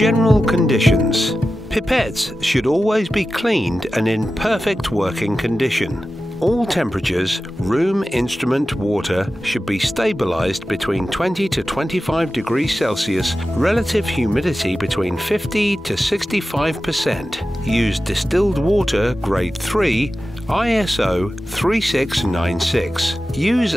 General conditions. Pipettes should always be cleaned and in perfect working condition. All temperatures, room instrument water, should be stabilized between 20 to 25 degrees Celsius, relative humidity between 50 to 65%. Use distilled water grade 3, ISO 3696. Use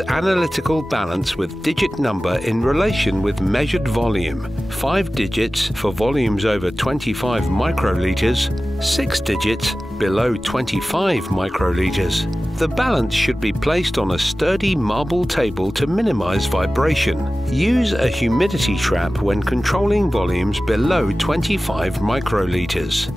analytical balance with digit number in relation with measured volume. 5 digits for volumes over 25 microliters, 6 digits below 25 microliters. The balance should be placed on a sturdy marble table to minimize vibration. Use a humidity trap when controlling volumes below 25 microliters.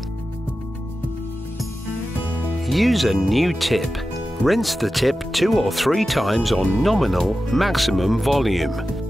Use a new tip. Rinse the tip two or three times on nominal maximum volume.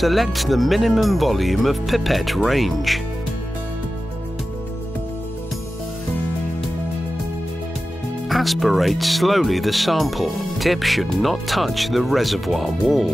Select the minimum volume of pipette range. Aspirate slowly the sample. Tip should not touch the reservoir wall.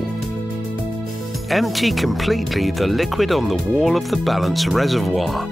Empty completely the liquid on the wall of the balance reservoir.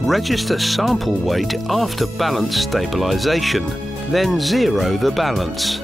Register sample weight after balance stabilization, then zero the balance.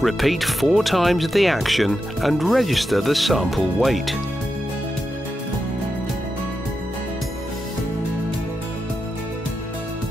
Repeat four times the action and register the sample weight.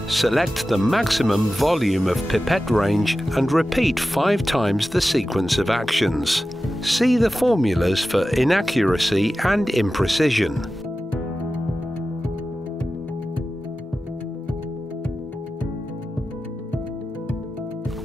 Select the maximum volume of pipette range and repeat five times the sequence of actions. See the formulas for inaccuracy and imprecision.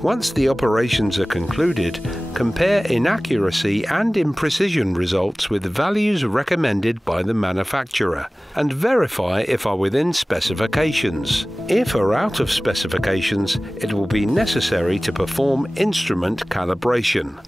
Once the operations are concluded, compare inaccuracy and imprecision results with values recommended by the manufacturer and verify if are within specifications. If are out of specifications, it will be necessary to perform instrument calibration.